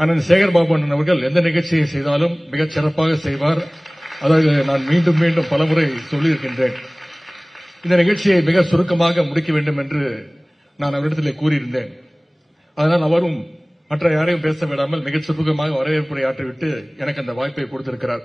அண்ணன் சேகர்பாபு அண்ணன் அவர்கள் எந்த நிகழ்ச்சியை செய்தாலும் மிகச் சிறப்பாக செய்வார். அதாவது நான் மீண்டும் மீண்டும் பலமுறை சொல்லியிருக்கின்றேன். இந்த நிகழ்ச்சியை மிக சுருக்கமாக முடிக்க வேண்டும் என்று நான் அவரிடத்தில் கூறியிருந்தேன். அதனால் அவரும் மற்ற யாரையும் பேச விடாமல் மிகச் சுருக்கமாக வரவேற்புரை ஆற்றிவிட்டு எனக்கு அந்த வாய்ப்பை கொடுத்திருக்கிறார்.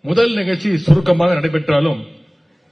முதல் நிகழ்ச்சி சுருக்கமாக நடைபெற்றாலும்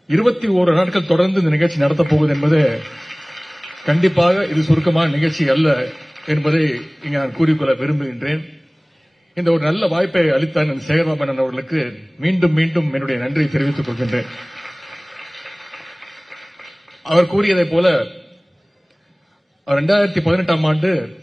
இருபத்தி ஓரு நாட்கள் தொடர்ந்து இந்த நிகழ்ச்சி நடத்தப் போகுது என்பது கண்டிப்பாக இது சுருக்கமான நிகழ்ச்சி அல்ல. என்பதை இங்கு நான் கூறிக்கொள்ள விரும்புகின்றேன். இந்த ஒரு நல்ல வாய்ப்பை அளித்த அண்ணன் சேகர்பாபன் அவர்களுக்கு மீண்டும் மீண்டும் என்னுடைய நன்றியை தெரிவித்துக் கொள்கின்றேன். அவர் கூறியதை போல இரண்டாயிரத்தி பதினெட்டாம் ஆண்டு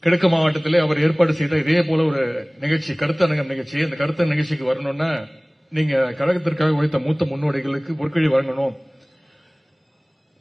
கிழக்கு மாவட்டத்திலே அவர் ஏற்பாடு செய்த இதே போல ஒரு நிகழ்ச்சி கருத்தரங்கம் நிகழ்ச்சி. அந்த கருத்த நிகழ்ச்சிக்கு வரணும்னா நீங்க கழகத்திற்காக உழைத்த மூத்த முன்னோடிகளுக்கு பொற்கழி வழங்கணும்.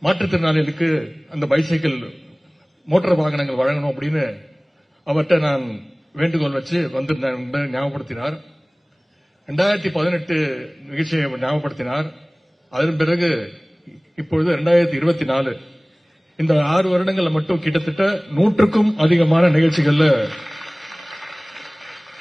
மாற்றுத்திறனாளிகளுக்கு அந்த பைசைக்கிள் மோட்டார் வாகனங்கள் வழங்கணும் அப்படின்னு அவர்கிட்ட நான் வேண்டுகோள் வச்சு வந்திருந்தேன் என்பதை ஞாபகப்படுத்தினார். ரெண்டாயிரத்தி பதினெட்டு நிகழ்ச்சியை ஞாபகப்படுத்தினார். அதன் பிறகு இப்பொழுது ரெண்டாயிரத்தி இருபத்தி நாலு. இந்த ஆறு வருடங்கள்ல மட்டும் கிட்டத்தட்ட நூற்றுக்கும் அதிகமான நிகழ்ச்சிகள்ல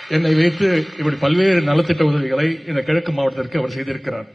என்னை வைத்து இப்படி பல்வேறு நலத்திட்ட உதவிகளை இந்த கிழக்கு மாவட்டத்திற்கு அவர் செய்திருக்கிறார்.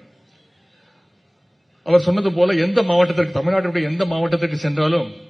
அவர் சொன்னது போல எந்த மாவட்டத்திற்கு தமிழ்நாட்டினுடைய எந்த மாவட்டத்திற்கு சென்றாலும்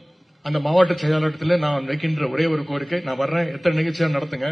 அந்த மாவட்ட செயலாளத்தில் நான் வைக்கின்ற ஒரே ஒரு கோரிக்கை நான் வர்றேன் எத்தனை நிகழ்ச்சியாக நடத்துங்க.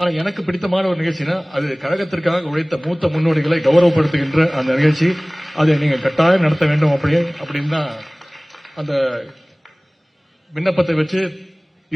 ஆனா எனக்கு பிடித்தமான ஒரு நிகழ்ச்சினா அது கழகத்திற்காக உழைத்த மூத்த முன்னோடிகளை கௌரவப்படுத்துகின்ற அந்த நிகழ்ச்சி. அதை நீங்க கட்டாயம் நடத்த வேண்டும் அப்படியே அப்படின்னு தான் அந்த விண்ணப்பத்தை வச்சு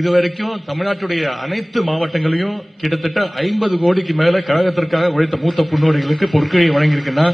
இதுவரைக்கும் தமிழ்நாட்டுடைய அனைத்து மாவட்டங்களையும் கிட்டத்தட்ட ஐம்பது கோடிக்கு மேல கழகத்திற்காக உழைத்த மூத்த முன்னோடிகளுக்கு பொற்கொழியை வழங்கியிருக்குன்னா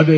அது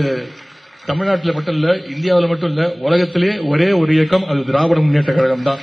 தமிழ்நாட்டில் மட்டும் இல்ல இந்தியாவில் மட்டும் இல்ல உலகத்திலே ஒரே ஒரு இயக்கம் அது திராவிட முன்னேற்ற கழகம் தான்.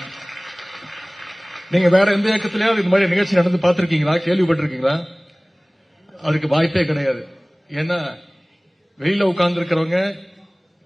நீங்க வேற எந்த இயக்கத்திலேயாவது இந்த மாதிரி நிகழ்ச்சி நடந்து பார்த்திருக்கீங்களா? கேள்விப்பட்டிருக்கீங்களா? அதுக்கு வாய்ப்பே கிடையாது. ஏன்னா வெளியில உட்கார்ந்து இருக்கிறவங்க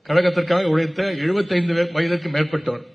கழகத்திற்காக உழைத்த எழுபத்தைந்து வயதிற்கு மேற்பட்டவர்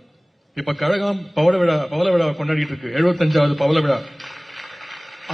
இப்ப கழகம் பவள விழா பவள விழா கொண்டாடிட்டு இருக்கு. 75வது பவள விழா.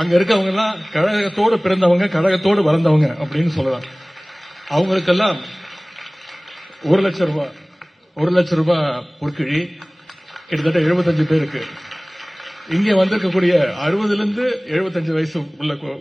அங்க இருக்கவங்க எல்லாம் கழகத்தோடு பிறந்தவங்க கழகத்தோடு வளர்ந்தவங்க அப்படின்னு சொல்லலாம். அவங்களுக்கெல்லாம் ஒரு லட்சம் ரூபாய் ஒரு லட்சம் ரூபாய் பொற்கிழி கிட்டத்தட்ட 75 பேருக்கு. இங்கே வந்திருக்கக்கூடிய அறுபதுலேருந்து எழுபத்தஞ்சு வயசு உள்ள கு-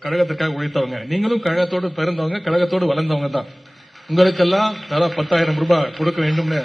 கழகத்திற்காக உழைத்தவங்க. நீங்களும் கழகத்தோடு பிறந்தவங்க கழகத்தோடு வளர்ந்தவங்க தான். உங்களுக்கெல்லாம் தலா பத்தாயிரம் ரூபாய் கொடுக்க வேண்டும்னு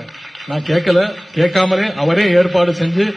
நான் கேட்கல. கேட்காமலே அவரே ஏற்பாடு செஞ்சு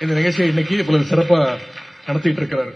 இந்த நிகழ்ச்சியை இன்னைக்கு இவ்வளவு சிறப்பாக நடத்திட்டு இருக்கிறார்.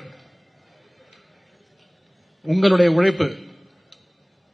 உங்களுடைய உழைப்பு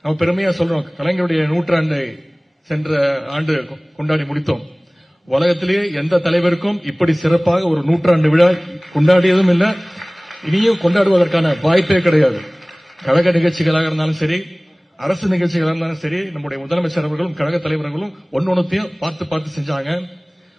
நம்ம பெருமையா சொல்றோம் கலைஞருடைய நூற்றாண்டை சென்ற ஆண்டு கொண்டாடி முடித்தோம். உலகத்திலேயே எந்த தலைவருக்கும் இப்படி சிறப்பாக ஒரு நூற்றாண்டு விழா கொண்டாடியதும் இல்லை இனியும் கொண்டாடுவதற்கான வாய்ப்பே கிடையாது. கழக நிகழ்ச்சிகளாக இருந்தாலும் சரி அரசு நிகழ்ச்சிகளாக இருந்தாலும் சரி நம்முடைய முதலமைச்சர் அவர்களும் கழக தலைவர்களும் ஒன்னொன்னுத்தையும் பார்த்து பார்த்து செஞ்சாங்க.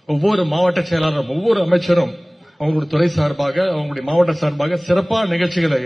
ஒவ்வொரு மாவட்ட செயலாளரும் ஒவ்வொரு அமைச்சரும் அவங்களுடைய துறை சார்பாக அவங்களுடைய மாவட்ட சார்பாக சிறப்பான நிகழ்ச்சிகளை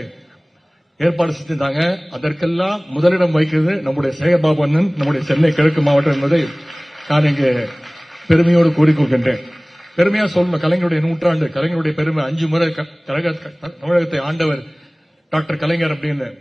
ஏற்பாடு செஞ்சிருந்தாங்க. அதற்கெல்லாம் முதலிடம் வைக்கிறது நம்முடைய சேகர்பாபு அண்ணன் நம்முடைய சென்னை கிழக்கு மாவட்டம் என்பதை நான் இங்கே பெருமையோடு கூறிக்கொள்கின்றேன். பெருமையா சொல்லணும் கலைஞருடைய நூற்றாண்டு கலைஞருடைய பெருமை அஞ்சு முறை க- கழக தமிழகத்தை ஆண்டவர் டாக்டர் கலைஞர் அப்படின்னு.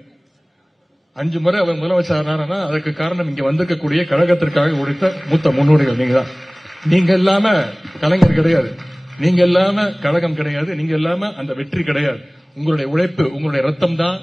அஞ்சு முறை அவர் முதலமைச்சர் அதற்கு காரணம் இங்க வந்திருக்கக்கூடிய கழகத்திற்காக உழைத்த மூத்த முன்னோடிகள் நீங்க தான் நீங்க இல்லாம கலைஞர் கிடையாது. நீங்க இல்லாம கழகம் கிடையாது. நீங்க இல்லாம அந்த வெற்றி கிடையாது. உங்களுடைய உழைப்பு உங்களுடைய ரத்தம் தான்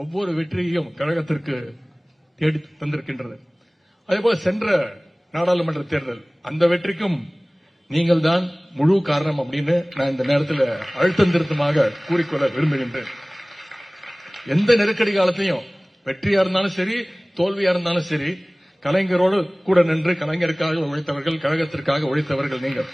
ஒவ்வொரு வெற்றியையும் கழகத்திற்கு தேடி தந்திருக்கின்றது. அதேபோல சென்ற நாடாளுமன்ற தேர்தல் அந்த வெற்றிக்கும் நீங்கள் தான் முழு காரணம் அப்படின்னு நான் இந்த நேரத்தில் அழுத்தம் திருத்தமாக கூறிக்கொள்ள விரும்புகின்றேன். எந்த நெருக்கடி காலத்தையும் வெற்றியா இருந்தாலும் சரி தோல்வியா இருந்தாலும் சரி கலைஞரோடு கூட நின்று கலைஞருக்காக உழைத்தவர்கள் கழகத்திற்காக உழைத்தவர்கள் நீங்கள்.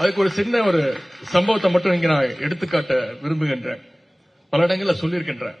அதுக்கு ஒரு சின்ன ஒரு சம்பவத்தை மட்டும் இங்க நான் எடுத்துக்காட்ட விரும்புகின்றேன். பல இடங்களில் சொல்லியிருக்கின்றேன்.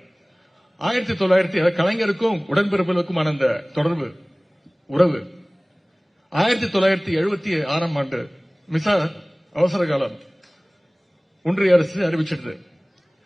ஆயிரத்தி தொள்ளாயிரத்தி கலைஞருக்கும் உடன்பிறப்புகளுக்குமான அந்த தொடர்பு உறவு. ஆயிரத்தி தொள்ளாயிரத்தி எழுபத்தி ஆறாம் ஆண்டு மிசா அவசர காலம் ஒன்றிய அரசு அறிவிச்சிடுது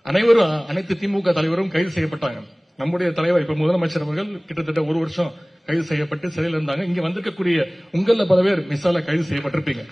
அனைவரும் அனைத்து திமுக தலைவரும் கைது செய்யப்பட்டாங்க. நம்முடைய தலைவர் இப்ப முதலமைச்சர் அவர்கள் கிட்டத்தட்ட ஒரு வருஷம் கைது செய்யப்பட்டு சிறையில் இருந்தாங்க இங்க வந்திருக்கக்கூடிய உங்கள பல பேர் மிசால கைது செய்யப்பட்டிருப்பீங்க.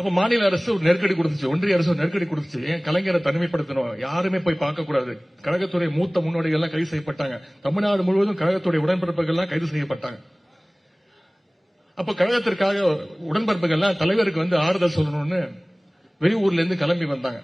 அப்ப மாநில அரசு ஒரு நெருக்கடி கொடுத்துச்சு ஒன்றிய அரசு ஒரு நெருக்கடி கொடுத்துச்சு. ஏன் கலைஞரை தனிமைப்படுத்தணும்? யாருமே போய் பார்க்க கூடாது கழகத்துறை மூத்த முன்னோடிகள் எல்லாம் கைது செய்யப்பட்டாங்க. தமிழ்நாடு முழுவதும் கழகத்துடைய உடன்பிறப்புகள் எல்லாம் கைது செய்யப்பட்டாங்க. அப்ப கழகத்திற்காக உடன்பரப்புகள்லாம் தலைவருக்கு வந்து ஆறுதல் சொல்லணும்னு வெளியூர்ல இருந்து கிளம்பி வந்தாங்க.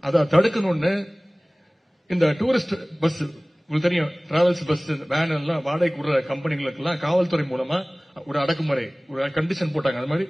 அதை தடுக்கணும்னு இந்த டூரிஸ்ட் பஸ் உங்களுக்கு தெரியும் டிராவல்ஸ் பஸ் வேன் எல்லாம் வாடகைக்கு விடுற கம்பெனிகளுக்கெல்லாம் காவல்துறை மூலமா ஒரு அடக்குமுறை ஒரு கண்டிஷன் போட்டாங்க. அது மாதிரி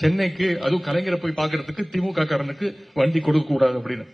சென்னைக்கு அதுவும் கலைஞரை போய் பார்க்கறதுக்கு திமுக காரனுக்கு வண்டி கொடுக்க கூடாது அப்படின்னு.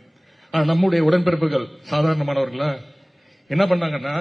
ஆனா நம்முடைய உடன்பிறப்புகள் சாதாரணமானவர்களா என்ன பண்ணாங்கன்னா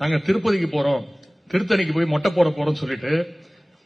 நாங்க திருப்பதிக்கு போறோம். திருத்தணிக்கு போய் மொட்டை போட போறோம்னு சொல்லிட்டு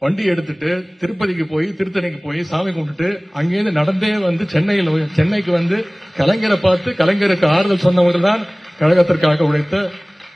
வண்டி எடுத்துட்டு திருப்பதிக்கு போய் திருத்தணிக்கு போய் சாமி கும்பிட்டுட்டு அங்கேருந்து நடந்தே வந்து சென்னையில் சென்னைக்கு வந்து கலைஞரை பார்த்து கலைஞருக்கு ஆறுதல் சொன்னவர்கள் தான் கழகத்திற்காக உழைத்த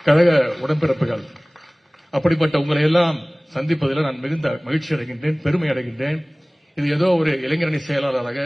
கழக உடன்பிறப்புகள். அப்படிப்பட்ட உங்களை எல்லாம் சந்திப்பதில் நான் மிகுந்த மகிழ்ச்சி அடைகின்றேன் பெருமை அடைகின்றேன். இது ஏதோ ஒரு இளைஞரணி செயலாளராக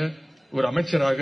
ஒரு அமைச்சராக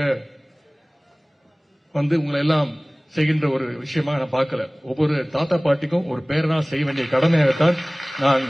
வந்து உங்களை எல்லாம் செய்கின்ற ஒரு விஷயமா நான் பார்க்கல. ஒவ்வொரு தாத்தா பாட்டிக்கும் ஒரு பேரனா செய்ய வேண்டிய கடமையாகத்தான் நான்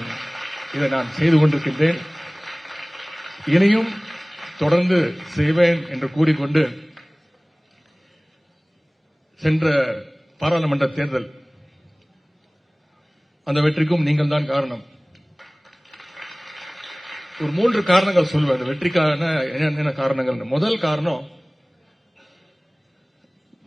இதை நான் செய்து கொண்டிருக்கின்றேன். இனியும் தொடர்ந்து செய்வேன் என்று கூறிக்கொண்டு சென்ற பாராளுமன்ற தேர்தல். அந்த வெற்றிக்கும் நீங்கள் தான் காரணம். ஒரு மூன்று காரணங்கள் சொல்லுவேன் அந்த வெற்றிக்கான என்னென்ன காரணங்கள் முதல் காரணம்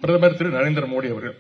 பிரதமர் திரு நரேந்திர மோடி அவர்கள்.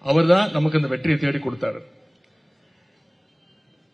அவர்தான் நமக்கு இந்த வெற்றியை தேடி கொடுத்தாரு.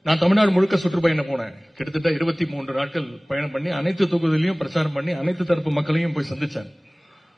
நான் தமிழ்நாடு முழுக்க சுற்றுப்பயணம் போனேன். கிட்டத்தட்ட இருபத்தி மூன்று நாட்கள் பயணம் பண்ணி அனைத்து தொகுதியிலையும் பிரச்சாரம் பண்ணி அனைத்து தரப்பு மக்களையும் போய் சந்திச்சேன்.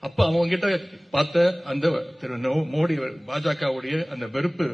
அப்ப அவங்க கிட்ட பார்த்த அந்த திரு மோடி பாஜகவுடைய அந்த வெறுப்பு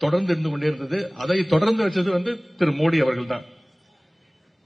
தொடர்ந்து இருந்து கொண்டே இருந்தது. அதை தொடர்ந்து வச்சது வந்து திரு மோடி அவர்கள் தான்.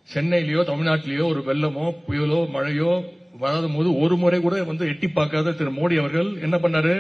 சென்னையிலயோ தமிழ்நாட்டிலேயோ ஒரு வெள்ளமோ புயலோ மழையோ வராத போது ஒரு முறை கூட வந்து எட்டி பார்க்காத திரு மோடி அவர்கள் என்ன பண்ணாரு?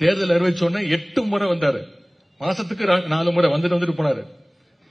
தேர்தல் அறிவிச்சோடனே எட்டு முறை வந்தாரு. மாசத்துக்கு நாலு முறை வந்துட்டு வந்துட்டு போனாரு.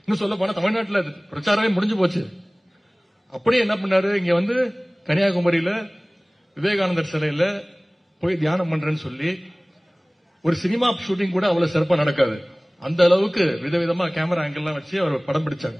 இன்னும் சொல்ல போனா தமிழ்நாட்டில் அது பிரச்சாரமே முடிஞ்சு போச்சு. அப்படியே என்ன பண்ணாரு? இங்க வந்து கன்னியாகுமரியில விவேகானந்தர் சிலையில போய் தியானம் பண்றேன்னு சொல்லி ஒரு சினிமா ஷூட்டிங் கூட அவ்வளவு சிறப்பா நடக்காது. அந்த அளவுக்கு விதவிதமா கேமரா ஆங்கிள்லாம் வச்சு அவர் படம் பிடிச்சாங்க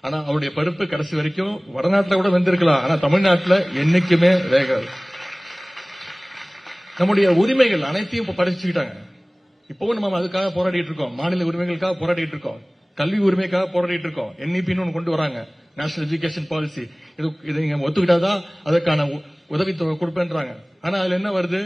ஆனா அவருடைய பருப்பு கடைசி வரைக்கும் வடநாட்டில் கூட வந்திருக்கலாம். ஆனா தமிழ்நாட்டில் என்னைக்குமே வேகாது. நம்முடைய உரிமைகள் அனைத்தையும் இப்ப பறிச்சுக்கிட்டாங்க. இப்பவும் நம்ம அதுக்காக போராடிட்டு இருக்கோம். மாநில உரிமைகளுக்காக போராடிட்டு இருக்கோம். கல்வி உரிமைக்காக போராடிட்டு இருக்கோம். என்இபின்னு ஒன்று கொண்டு வராங்க. நேஷனல் எஜுகேஷன் பாலிசி இது இதை நீங்க ஒத்துக்கிட்டாதான் அதற்கான உ- உதவித்தொகை கொடுப்பேன்றாங்க. ஆனா அதுல என்ன வருது?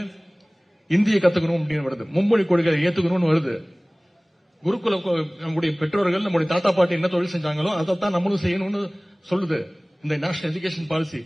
இந்திய கத்துக்கணும் அப்படின்னு வருது. மும்மொழி கொள்கையை ஏத்துக்கணும்னு வருது. குருகுல நம்முடைய பெற்றோர்கள் நம்முடைய தாத்தா பாட்டி என்ன தொழில் செஞ்சாங்களோ அதைத்தான் நம்மளும் செய்யணும்னு சொல்லுது இந்த நேஷனல் எஜுகேஷன் பாலிசி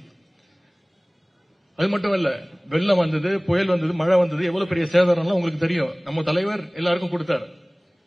அது மட்டும் இல்ல வெள்ளம் வந்தது புயல் வந்தது மழை வந்தது எவ்வளவு பெரிய சேதாரம்லாம் உங்களுக்கு தெரியும். நம்ம தலைவர் எல்லாருக்கும் கொடுத்தாரு.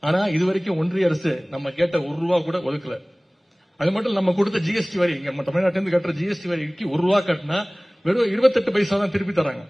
ஆனா இதுவரைக்கும் ஒன்றிய அரசு நம்ம கேட்ட ஒரு ரூபா கூட ஒதுக்கல. அது மட்டும் நம்ம கொடுத்த ஜிஎஸ்டி வரி நம்ம தமிழ்நாட்டிலிருந்து கட்டுற ஜிஎஸ்டி வரிக்கு ஒரு ரூபா கட்டினா வெறும் இருபத்தெட்டு பைசா தான் திருப்பி தராங்க.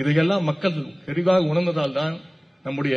இதையெல்லாம் மக்கள் தெளிவாக உணர்ந்ததால் தான் நம்முடைய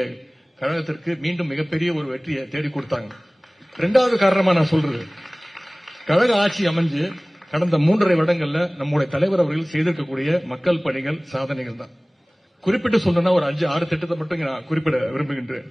கழகத்திற்கு மீண்டும் மிகப்பெரிய ஒரு வெற்றியை தேடி கொடுத்தாங்க. இரண்டாவது காரணமா நான் சொல்றது. கழக ஆட்சி அமைஞ்சு கடந்த மூன்றரை வருடங்கள்ல நம்முடைய தலைவர் அவர்கள் செய்திருக்கக்கூடிய மக்கள் பணிகள் சாதனைகள் தான். குறிப்பிட்டு சொல்லணும்னா ஒரு அஞ்சு ஆறு திட்டத்தை மட்டும் நான் குறிப்பிட விரும்புகின்றேன்.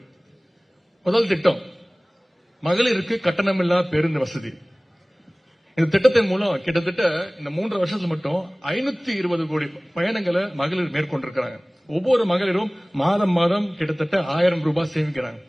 முதல் திட்டம் மகளிருக்கு கட்டணமில்லா பேருந்து வசதி. இந்த திட்டத்தின் மூலம் கிட்டத்தட்ட இந்த மூன்று வருஷத்துல மட்டும் ஐநூத்தி இருபது கோடி பயணங்களை மகளிர் மேற்கொண்டிருக்கிறாங்க. ஒவ்வொரு மகளிரும் மாதம் மாதம் கிட்டத்தட்ட ஆயிரம் ரூபாய் சேமிக்கிறாங்க.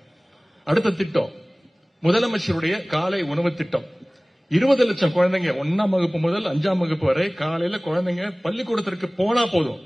அடுத்த திட்டம் முதலமைச்சருடைய காலை உணவு திட்டம். இருபது லட்சம் குழந்தைங்க ஒன்னாம் வகுப்பு முதல் அஞ்சாம் வகுப்பு வரை காலையில குழந்தைங்க பள்ளிக்கூடத்திற்கு போனா போதும்.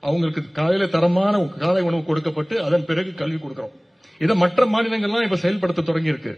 அவங்களுக்கு காலையில தரமான காலை உணவு கொடுக்கப்பட்டு அதன் பிறகு கல்வி கொடுக்கிறோம். இதை மற்ற மாநிலங்கள்லாம் இப்ப செயல்படுத்த தொடங்கி இருக்கு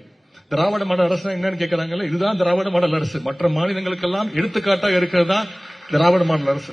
திராவிட மாடல் அரசு என்னன்னு கேட்கறாங்கல்ல இதுதான் திராவிட மாடல் அரசு. மற்ற மாநிலங்களுக்கெல்லாம் எடுத்துக்காட்டாக இருக்கிறது தான் திராவிட மாடல் அரசு.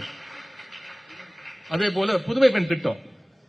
அதே போல புதுமை பெண் திட்டம்.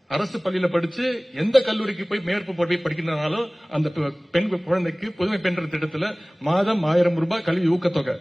அரசு பள்ளியில படிச்சு எந்த கல்லூரிக்கு போய் மேற்பு போய் படிக்கிறனாலும் அந்த பெ- பெண் குழந்தைக்கு புதுமை பெண் திட்டத்துல மாதம் ஆயிரம் ரூபாய் கல்வி ஊக்கத்தொகை.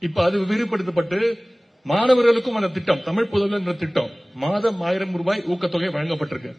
இப்ப அது விரிவுபடுத்தப்பட்டு மாணவர்களுக்கும் அந்த திட்டம் தமிழ் புதல்வன் திட்டம் மாதம் ஆயிரம் ரூபாய் ஊக்கத்தொகை வழங்கப்பட்டிருக்கு.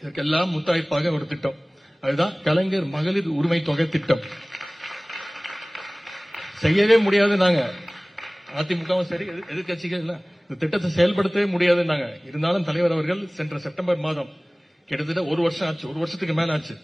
இதற்கெல்லாம் முத்தாய்ப்பாக ஒரு திட்டம். அதுதான் கலைஞர் மகளிர் உரிமை தொகை திட்டம். செய்யவே முடியாது நாங்க அதிமுகவும் சரி எதிர்கட்சிகள் எதிர்க்கட்சிகள் இல்ல இந்த திட்டத்தை செயல்படுத்தவே முடியாது நாங்க இருந்தாலும் தலைவர் அவர்கள் சென்ற செப்டம்பர் மாதம் கிட்டத்தட்ட ஒரு வருஷம் ஆச்சு ஒரு வருஷத்துக்கு மேல ஆச்சு.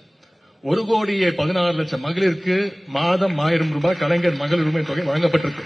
ஒரு கோடியே பதினாறு லட்சம் மகளிருக்கு மாதம் ஆயிரம் ரூபாய் கலைஞர் மகளிர் உரிமை தொகை வழங்கப்பட்டிருக்கு.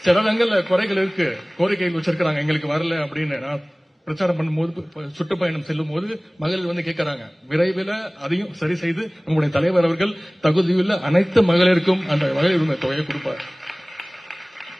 சில இடங்கள்ல குறைகள் இருக்கு. கோரிக்கைகள் வச்சிருக்கிறாங்க எங்களுக்கு வரல அப்படின்னு நான் பிரச்சாரம் பண்ணும்போது சுற்றுப்பயணம் செல்லும் போது மகளிர் வந்து கேட்கறாங்க. விரைவில் அதையும் சரி செய்து நம்முடைய தலைவர் அவர்கள் தகுதியுள்ள அனைத்து மகளிருக்கும் அந்த மகளிர் உரிமை தொகையை கொடுப்பார்.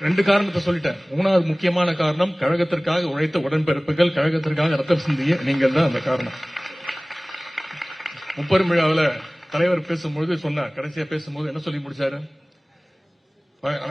ரெண்டு காரணத்தை சொல்லிட்டேன். மூணாவது முக்கியமான காரணம் கழகத்திற்காக உழைத்த உடன்பிறப்புகள் கழகத்திற்காக ரத்தம் சிந்திய நீங்கள் தான் அந்த காரணம். முப்பெரும் விழாவில் தலைவர் பேசும்போது சொன்னார். கடைசியா பேசும்போது என்ன சொல்லி முடிச்சாரு?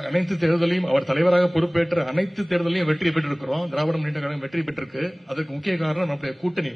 அனைத்து தேர்தலையும் அவர் தலைவராக பொறுப்பேற்ற அனைத்து தேர்தலையும் வெற்றி பெற்றிருக்கிறோம். திராவிட முன்னேற்ற கழகம் வெற்றி பெற்றிருக்கு. அதற்கு முக்கிய காரணம் நம்முடைய கூட்டணி.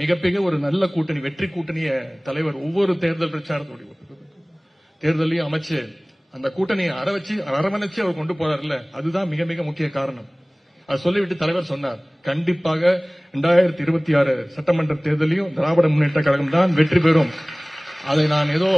மிகப்பெரிய ஒரு நல்ல கூட்டணி வெற்றி கூட்டணிய தலைவர் ஒவ்வொரு தேர்தல் பிரச்சாரத்தோடைய தேர்தலையும் அமைச்சு அந்த கூட்டணியை அரவச்சு அரவணைச்சு அவர் கொண்டு போறாருல்ல அதுதான் மிக மிக முக்கிய காரணம். அது சொல்லிவிட்டு தலைவர் சொன்னார் கண்டிப்பாக இரண்டாயிரத்தி இருபத்தி ஆறு சட்டமன்ற தேர்தலையும் திராவிட முன்னேற்ற கழகம் தான் வெற்றி பெறும். அதை நான் ஏதோ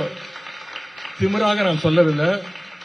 திமிராக நான் சொல்லவில்லை.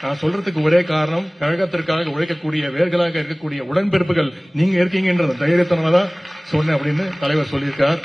நான் சொல்றதுக்கு ஒரே காரணம் கழகத்திற்காக உழைக்கக்கூடிய வேர்களாக இருக்கக்கூடிய உடன்பிறப்புகள் நீங்க இருக்கீங்கன்ற தைரியத்தினால தான் சொன்னேன் அப்படின்னு தலைவர் சொல்லியிருக்கார்.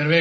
எனவே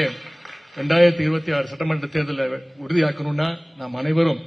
இரண்டாயிரத்தி இருபத்தி ஆறு சட்டமன்ற தேர்தலை உறுதியாக்கணும்னா நாம் அனைவரும்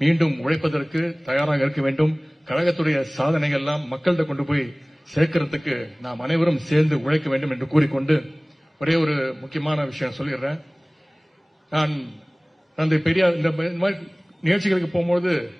மீண்டும் உழைப்பதற்கு தயாராக இருக்க வேண்டும். கழகத்துடைய சாதனைகள் எல்லாம் மக்கள்கிட்ட கொண்டு போய் சேர்க்கறதுக்கு நாம் அனைவரும் சேர்ந்து உழைக்க வேண்டும் என்று கூறிக்கொண்டு ஒரே ஒரு முக்கியமான விஷயம் சொல்லிடுறேன். நான் தந்தை பெரியார் இந்த இந்த மாதிரி நிகழ்ச்சிகளுக்கு போகும்போது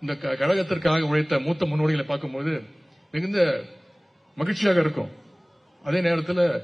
இந்த க- கழகத்திற்காக உழைத்த மூத்த முன்னோடிகளை பார்க்கும்போது மிகுந்த மகிழ்ச்சியாக இருக்கும். அதே நேரத்தில்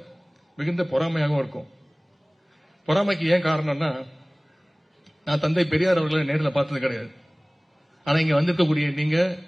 மிகுந்த பொறாமையாகவும் இருக்கும். பொறாமைக்கு ஏன் காரணம்னா நான் தந்தை பெரியார் அவர்களை நேரில் பார்த்தது கிடையாது. ஆனா இங்க வந்திருக்கக்கூடிய நீங்க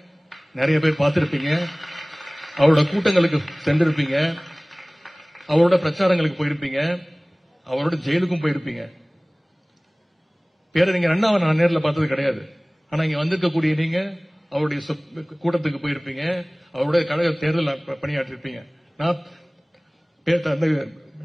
நிறைய பேர் பார்த்துருப்பீங்க. அவரோட கூட்டங்களுக்கு சென்றிருப்பீங்க. அவரோட பிரச்சாரங்களுக்கு போயிருப்பீங்க. அவரோட ஜெயிலுக்கும் போயிருப்பீங்க. பேரறிஞர் அண்ணாவை நான் நேரில் பார்த்தது கிடையாது. ஆனா இங்க வந்திருக்கக்கூடிய நீங்க அவருடைய கூட்டத்துக்கு போயிருப்பீங்க. அவருடைய கழக தேர்தல் பணியாற்றிருப்பீங்க. நான்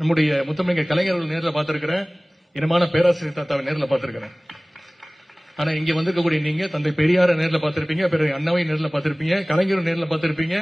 நம்முடைய முத்தமிழ் கலைஞர்கள் நேரில் பார்த்திருக்கிறேன். இனமான பேராசிரியர் தாத்தாவை நேரில் பார்த்திருக்கிறேன். ஆனா இங்க வந்திருக்கக்கூடிய நீங்க தந்தை பெரியார நேரில் பார்த்திருப்பீங்க பிறகு அண்ணாவையும் நேரில் பார்த்திருப்பீங்க கலைஞரும் நேரில் பார்த்திருப்பீங்க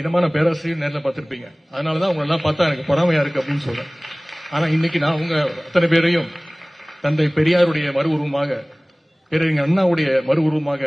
இனமான பேராசிரியர் நேரில் பார்த்திருப்பீங்க. அதனாலதான் உங்களை எல்லாம் பார்த்தா எனக்கு பொறாமையா இருக்கு அப்படின்னு சொல்றேன். ஆனா இன்னைக்கு நான் உங்க அத்தனை பேரையும் தந்தை பெரியாருடைய மறு உருவமாக பேரறிஞர் அண்ணாவுடைய மறு உருவமாக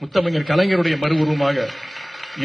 முத்தமிழர் கலைஞருடைய மறு உருவமாக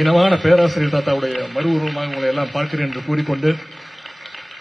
இனமான பேராசிரியர் தாத்தாவுடைய மறு உருவமாக உங்களை எல்லாம் பார்க்கிறேன் என்று கூறிக்கொண்டு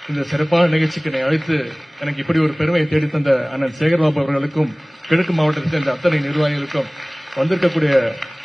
இந்த சிறப்பான நிகழ்ச்சிக்கு என்னை அழைத்து எனக்கு இப்படி ஒரு பெருமையை தேடித்தந்த அண்ணன் சேகர்பாபு அவர்களுக்கும் கிழக்கு மாவட்டத்தை சேர்ந்த அத்தனை நிர்வாகிகளுக்கும் வந்திருக்கக்கூடிய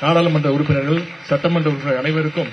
நாடாளுமன்ற உறுப்பினர்கள் சட்டமன்ற உறுப்பினர் அனைவருக்கும்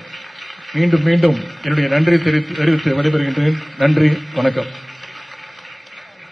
மீண்டும் மீண்டும் என்னுடைய நன்றி தெரிவித்து விடைபெறுகின்றேன். நன்றி வணக்கம்.